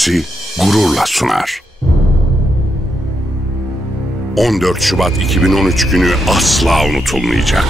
Pepsi gururla sunar. 14 Şubat 2013 günü asla unutulmayacak.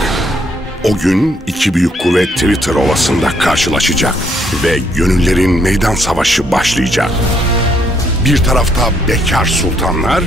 O gün iki büyük kuvvet Twitter ovasında karşılaşacak ve gönüllerin meydan savaşı başlayacak. Bir tarafta bekar sultanlar,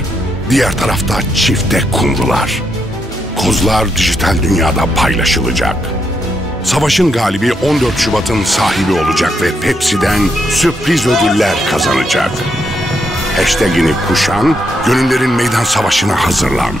diğer tarafta çifte kumrular. Kozlar dijital dünyada paylaşılacak. Savaşın galibi 14 Şubat'ın sahibi olacak ve Pepsi'den sürpriz ödüller kazanacak. Hashtag'ini kuşan, gönüllerin meydan savaşına hazırlan.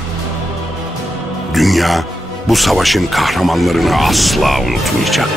Dünya bu savaşın kahramanlarını asla unutmayacak.